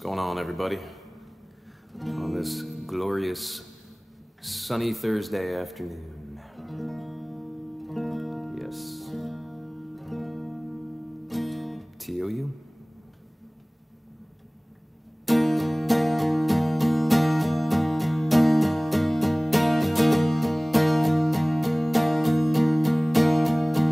What's going on, everybody? On this glorious sunny Thursday afternoon. Yes. TOU?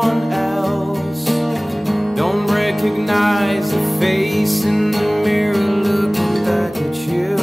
someone else. Don't recognize the face in the mirror looking back at you.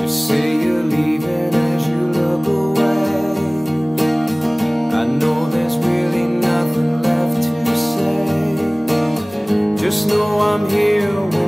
You say you're leaving as you look away. I know there's really nothing left to say. Just know I'm here.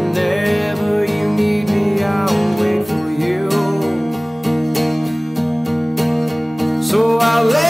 I'll